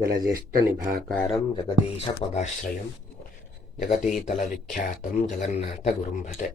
ಜಲಜ್ಯೇಷ್ಠನಿಭಾಕಾರಂ ಜಗದೀಶಪದಾಶ್ರಯಂ ಜಗತೀತಲವಿಖ್ಯಾತಂ ಜಗನ್ನಾಥ ಗುರುಂ ಭಜೆ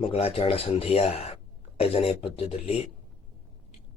ಮಂಗಳಾಚರಣ ಸಂಧಿಯ ಐದನೇ ಪದ್ಯದಲ್ಲಿ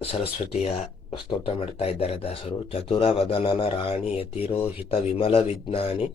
ಸರಸ್ವತಿಯ ಸ್ತೋತ್ರ ಮಾಡ್ತಾ ಇದ್ದಾರೆ ದಾಸರು ಚತುರ ವದನನ ರಾಣಿ ಯತಿರೋಹಿತ ವಿಮಲ ವಿಜ್ಞಾನಿ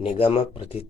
ನಿಗಮ ಪ್ರತಿ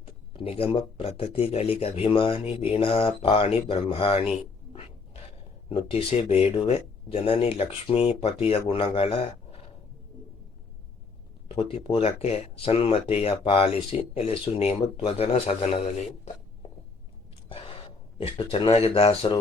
ನಿಗಮ ಪ್ರತತಿಗಳಿಗಭಿಮಾನಿ ವೀಣಾಪಾಣಿ ಬ್ರಹ್ಮಾಣಿ ನುತಿಸಿ ಬೇಡುವೆ ಜನನಿ ಲಕ್ಷ್ಮೀಪತಿಯ ಗುಣಗಳ ಪುತಿಪುರಕ್ಕೆ ಸನ್ಮತಿಯ ಪಾಲಿಸಿ ನೆಲೆಸು ನೇಮಧ್ವಜನ ಸದನದಲ್ಲಿ ಅಂತ. ಎಷ್ಟು ಚೆನ್ನಾಗಿ ದಾಸರು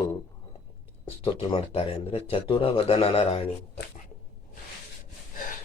ಸ್ತೋತ್ರ ಮಾಡ್ತಾರೆ ಅಂದರೆ ಚತುರ ವದನನ ರಾಣಿ ಅಂತ.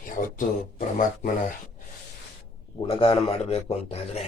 ಯಾವತ್ತು ಪರಮಾತ್ಮನ ಗುಣಗಾನ ಮಾಡಬೇಕು ಅಂತಾದರೆ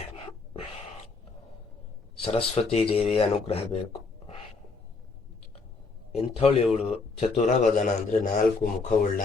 ಸರಸ್ವತಿ ದೇವಿಯ ಅನುಗ್ರಹ ಬೇಕು. ಇಂಥವಳು ಇವಳು? ಚತುರ ವದನ ಅಂದರೆ ನಾಲ್ಕು ಮುಖವುಳ್ಳ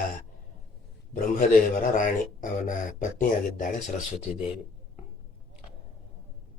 ಬ್ರಹ್ಮದೇವರ ರಾಣಿ. ಅವನ ಪತ್ನಿಯಾಗಿದ್ದಾಳೆ ಸರಸ್ವತಿ ದೇವಿ.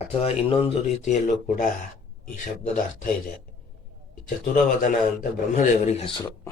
ಅಥವಾ ಇನ್ನೊಂದು ರೀತಿಯಲ್ಲೂ ಕೂಡ ಈ ಶಬ್ದದ ಅರ್ಥ ಇದೆ. ಚತುರವದನ ಅಂತ ಬ್ರಹ್ಮದೇವರಿಗೆ ಹೆಸರು.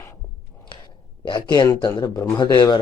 ಯಾಕೆ ಅಂತಂದರೆ ಬ್ರಹ್ಮದೇವರ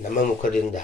ನಮ್ಮ ಮುಖದಿಂದ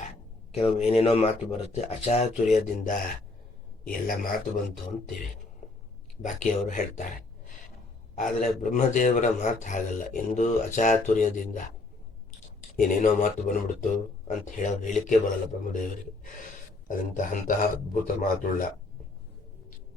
ಕೆಲವು ಏನೇನೋ ಮಾತು ಬರುತ್ತೆ. ಅಚಾತುರ್ಯದಿಂದ ಎಲ್ಲ ಮಾತು ಬಂತು ಅಂತೀವಿ. ಬಾಕಿಯವರು ಹೇಳ್ತಾರೆ. ಆದರೆ ಬ್ರಹ್ಮದೇವರ ಮಾತು ಹಾಗಲ್ಲ. ಎಂದು ಅಚಾತುರ್ಯದಿಂದ ಏನೇನೋ ಮಾತು ಬಂದ್ಬಿಡ್ತು ಅಂತ ಹೇಳೋ ಹೇಳಿಕೆ ಬರಲ್ಲ ಬ್ರಹ್ಮದೇವರಿಗೆ. ಅದಂತಹ ಅಂತಹ ಅದ್ಭುತ ಮಾತುಳ್ಳ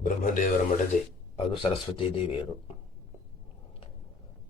ಬ್ರಹ್ಮದೇವರ ಮಡದೆ. ಅದು ಸರಸ್ವತಿ ದೇವಿಯರು.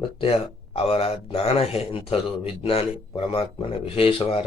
ಮತ್ತು ಅವರ ಜ್ಞಾನ ಎಂಥದ್ದು ವಿಜ್ಞಾನಿ ಪರಮಾತ್ಮನ ವಿಶೇಷವಾದ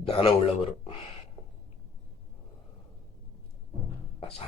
ಜ್ಞಾನವುಳ್ಳವರು.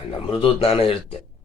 ನಮ್ಮದು ಜ್ಞಾನ ಇರುತ್ತೆ.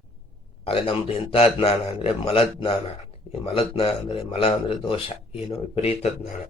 ಆದರೆ ನಮ್ದು ಎಂಥ ಜ್ಞಾನ ಅಂದರೆ ಮಲಜ್ಞಾನ. ಈ ಮಲಜ್ಞಾನ ಅಂದರೆ ಮಲ ಅಂದರೆ ದೋಷ, ಏನು ವಿಪರೀತ ಜ್ಞಾನ.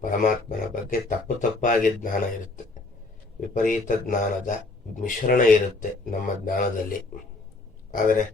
ಪರಮಾತ್ಮನ ಬಗ್ಗೆ ತಪ್ಪು ತಪ್ಪಾಗಿ ಜ್ಞಾನ ಇರುತ್ತೆ. ವಿಪರೀತ ಜ್ಞಾನದ ಮಿಶ್ರಣ ಇರುತ್ತೆ ನಮ್ಮ ಜ್ಞಾನದಲ್ಲಿ. ಆದರೆ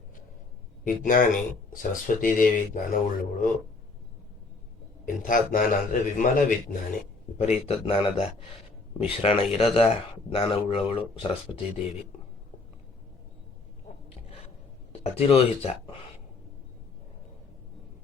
ವಿಜ್ಞಾನಿ, ಸರಸ್ವತಿ ದೇವಿ ಜ್ಞಾನವುಳ್ಳವಳು ಇಂಥ ಜ್ಞಾನ ಅಂದರೆ ವಿಮಲ ವಿಜ್ಞಾನಿ. ವಿಪರೀತ ಜ್ಞಾನದ ಮಿಶ್ರಣ ಇರದ ಜ್ಞಾನವುಳ್ಳವಳು ಸರಸ್ವತಿ ದೇವಿ. ಅತಿರೋಹಿತ.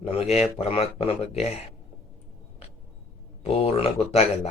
ನಮಗೆ ಪರಮಾತ್ಮನ ಬಗ್ಗೆ ಪೂರ್ಣ ಗೊತ್ತಾಗಲ್ಲ.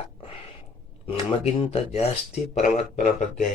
ನಮಗಿಂತ ಜಾಸ್ತಿ ಪರಮಾತ್ಮನ ಬಗ್ಗೆ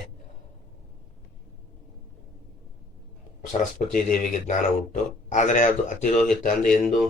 ಸರಸ್ವತಿ ದೇವಿಗೆ ಜ್ಞಾನ ಉಂಟು. ಆದರೆ ಅದು ಅತಿರೋಹಿತ ಅಂದರೆ ಎಂದು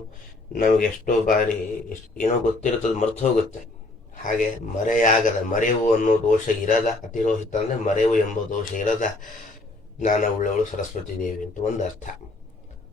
ನಮಗೆ ಎಷ್ಟೋ ಬಾರಿ ಏನೋ ಗೊತ್ತಿರುತ್ತದೆ ಮರೆತು ಹೋಗುತ್ತೆ. ಹಾಗೆ ಮರೆಯಾಗದ ಮರೆವು ಅನ್ನೋ ದೋಷ ಇರದ, ಅತಿರೋಹಿತ ಅಂದರೆ ಮರೆವು ಎಂಬ ದೋಷ ಇರದ ಜ್ಞಾನ ಉಳ್ಳವಳು ಸರಸ್ವತಿ ದೇವಿ ಅಂತ ಒಂದು ಅರ್ಥ.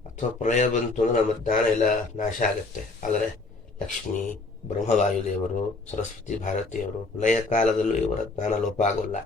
ಅಥವಾ ಪ್ರಳಯ ಬಂತು ಅಂದರೆ ನಮ್ಮ ಜ್ಞಾನ ಎಲ್ಲ ನಾಶ ಆಗುತ್ತೆ. ಆದರೆ ಲಕ್ಷ್ಮಿ, ಬ್ರಹ್ಮವಾಯುದೇವರು, ಸರಸ್ವತಿ ಭಾರತಿಯವರು, ಪ್ರಳಯ ಕಾಲದಲ್ಲೂ ಇವರ ಜ್ಞಾನ ಲೋಪ ಆಗೋಲ್ಲ.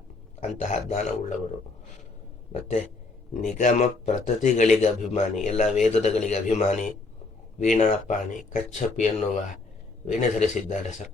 ಅಂತಹ ಜ್ಞಾನ ಉಳ್ಳವರು. ಮತ್ತು ನಿಗಮ ಪ್ರತತಿಗಳಿಗೆ ಅಭಿಮಾನಿ, ಎಲ್ಲ ವೇದದಗಳಿಗೆ ಅಭಿಮಾನಿ, ವೀಣಾಪಾಣಿ, ಕಚ್ಚಪಿ ಎನ್ನುವ ವೀಣೆ ಧರಿಸಿದ್ದಾರೆ ಸರ್.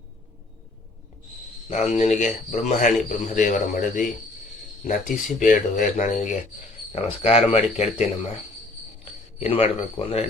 ನಾನು ನಿನಗೆ ಬ್ರಹ್ಮಹಾಣಿ ಬ್ರಹ್ಮದೇವರ ಮಡದಿ. ನತಿಸಿ ಬೇಡುವೆ? ನಾನು ನಿನಗೆ ನಮಸ್ಕಾರ ಮಾಡಿ ಕೇಳ್ತೀನಮ್ಮ. ಏನು ಮಾಡಬೇಕು ಅಂದರೆ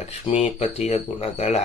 ಲಕ್ಷ್ಮೀಪತಿಯ ಗುಣಗಳ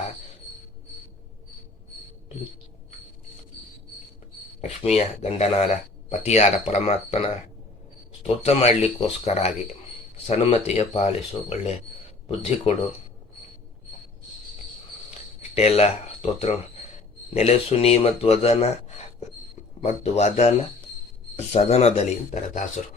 ಲಕ್ಷ್ಮಿಯ ಗಂಡನಾದ ಪತಿಯಾದ ಪರಮಾತ್ಮನ ಸ್ತೋತ್ರ ಮಾಡಲಿಕ್ಕೋಸ್ಕರ ಆಗಿ ಸನ್ಮತಿಯ ಪಾಲಿಸು, ಒಳ್ಳೆ ಬುದ್ಧಿ ಕೊಡು. ಅಷ್ಟೇ ಎಲ್ಲ ಸ್ತೋತ್ರ ನೆಲೆಸು ನೀ ಮತ್ತು ವದನ ಮತ್ತು ವದನ ಸದನದಲ್ಲಿ ಅಂತಾರೆ ದಾಸರು.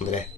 ಅಂದರೆ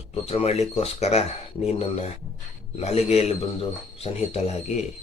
ಸ್ತೋತ್ರ ಮಾಡಲಿಕ್ಕೋಸ್ಕರ ನೀನು ನನ್ನ ನಾಲಿಗೆಯಲ್ಲಿ ಬಂದು ಸನ್ನಿಹಿತಳಾಗಿ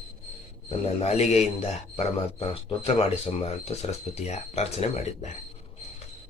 ನನ್ನ ನಾಲಿಗೆಯಿಂದ ಪರಮಾತ್ಮ ಸ್ತೋತ್ರ ಮಾಡಿಸಮ್ಮ ಅಂತ ಸರಸ್ವತಿಯ ಪ್ರಾರ್ಥನೆ ಮಾಡಿದ್ದಾರೆ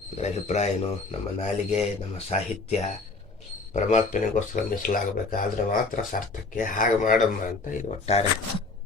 ಅಂದರೆ ಅಭಿಪ್ರಾಯ ಏನು? ನಮ್ಮ ನಾಲಿಗೆ, ನಮ್ಮ ಸಾಹಿತ್ಯ ಪರಮಾತ್ಮನಿಗೋಸ್ಕರ ಮೀಸಲಾಗಬೇಕಾದ್ರೆ ಮಾತ್ರ ಸಾರ್ಥಕ್ಕೆ ಹಾಗೆ ಮಾಡಮ್ಮ ಅಂತ ಇದು ಒಟ್ಟಾರೆ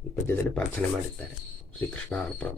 ಈ ಪದ್ಯದಲ್ಲಿ ಪ್ರಾರ್ಥನೆ ಮಾಡಿದ್ದಾರೆ. ಶ್ರೀಕೃಷ್ಣ ಅರ್ಪಣ